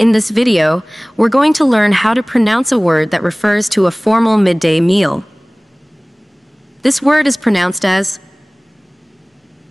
In this video, we're going to learn how to pronounce a word that refers to a formal midday meal. This word is pronounced as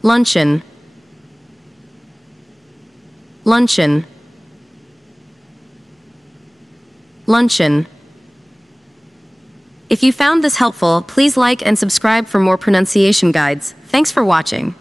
luncheon. Luncheon. Luncheon. If you found this helpful, please like and subscribe for more pronunciation guides. Thanks for watching.